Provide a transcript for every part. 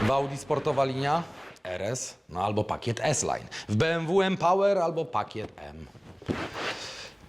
W Audi sportowa linia RS, no albo pakiet S-Line. W BMW M-Power albo pakiet M.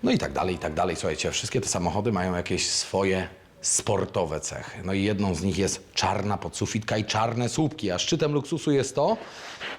No i tak dalej, i tak dalej. Słuchajcie, wszystkie te samochody mają jakieś swoje sportowe cechy. No i jedną z nich jest czarna podsufitka i czarne słupki, a szczytem luksusu jest to,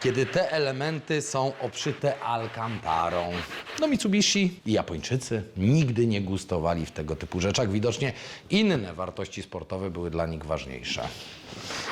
kiedy te elementy są obszyte alcantarą. No Mitsubishi i Japończycy nigdy nie gustowali w tego typu rzeczach. Widocznie inne wartości sportowe były dla nich ważniejsze.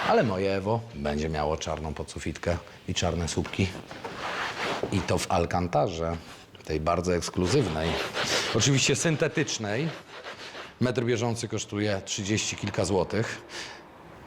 Ale moje Evo będzie miało czarną podsufitkę i czarne słupki. I to w alkantarze, tej bardzo ekskluzywnej, oczywiście syntetycznej. Metr bieżący kosztuje 30 kilka złotych,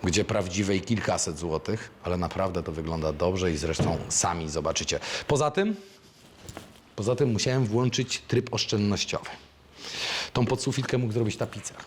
gdzie prawdziwej kilkaset złotych, ale naprawdę to wygląda dobrze i zresztą sami zobaczycie. Poza tym, poza tym musiałem włączyć tryb oszczędnościowy. Tą podsufitkę mógł zrobić tapicer.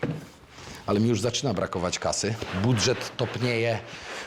Ale mi już zaczyna brakować kasy. Budżet topnieje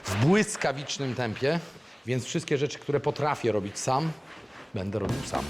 w błyskawicznym tempie, więc wszystkie rzeczy, które potrafię robić sam, będę robił sam.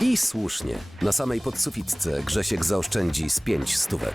I słusznie. Na samej podsufitce Grzesiek zaoszczędzi z pięć stówek.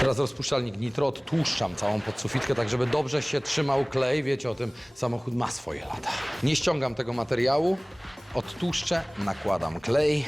Teraz rozpuszczalnik nitro, odtłuszczam całą podsufitkę, tak żeby dobrze się trzymał klej. Wiecie o tym, samochód ma swoje lata. Nie ściągam tego materiału, odtłuszczę, nakładam klej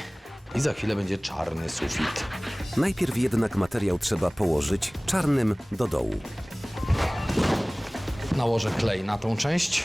i za chwilę będzie czarny sufit. Najpierw jednak materiał trzeba położyć czarnym do dołu. Nałożę klej na tą część,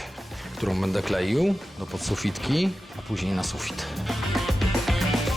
którą będę kleił do podsufitki, a później na sufit.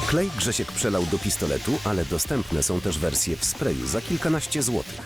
Klej Grzesiek przelał do pistoletu, ale dostępne są też wersje w sprayu za kilkanaście złotych.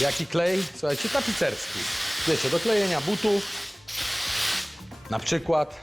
Jaki klej? Słuchajcie, tapicerski. Wiecie, do klejenia butów, na przykład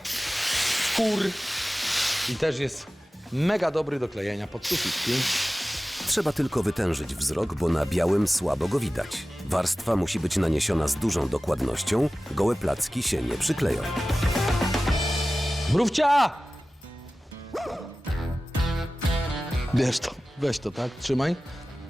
skór i też jest mega dobry do klejenia podsufitki. Trzeba tylko wytężyć wzrok, bo na białym słabo go widać. Warstwa musi być naniesiona z dużą dokładnością, gołe placki się nie przykleją. Mrówcia! Wiesz to, weź to, tak? Trzymaj,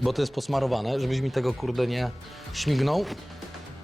bo to jest posmarowane, żebyś mi tego kurde nie śmignął.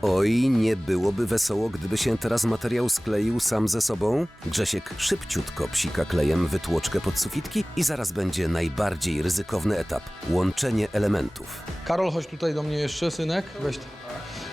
Oj, nie byłoby wesoło, gdyby się teraz materiał skleił sam ze sobą. Grzesiek szybciutko psika klejem wytłoczkę pod sufitki i zaraz będzie najbardziej ryzykowny etap – łączenie elementów. Karol, chodź tutaj do mnie jeszcze, synek. Weź to,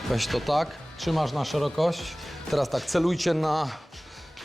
weź to tak, trzymasz na szerokość. Teraz tak, celujcie na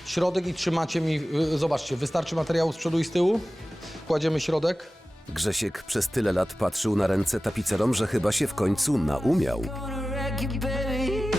środek i trzymacie mi, y, zobaczcie, wystarczy materiału z przodu i z tyłu. Kładziemy środek. Grzesiek przez tyle lat patrzył na ręce tapicerom, że chyba się w końcu naumiał. gonna wreck you, baby.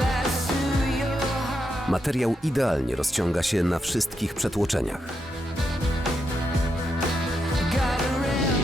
Lasso your heart. Materiał idealnie rozciąga się na wszystkich przetłoczeniach.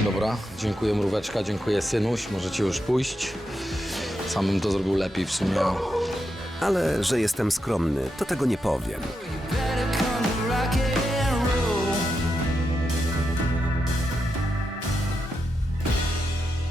Dobra, dziękuję mróweczka, dziękuję synuś, możecie już pójść. Sam bym to zrobił lepiej w sumie. Ale że jestem skromny, to tego nie powiem.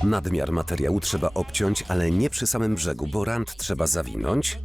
Nadmiar materiału trzeba obciąć, ale nie przy samym brzegu, bo rand trzeba zawinąć,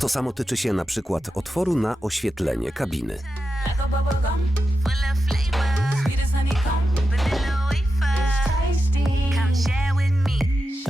To samo tyczy się na przykład otworu na oświetlenie kabiny.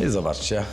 I zobaczcie,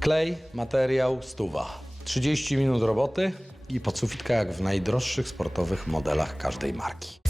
klej, materiał, stuwa. 30 minut roboty i podsufitka jak w najdroższych sportowych modelach każdej marki.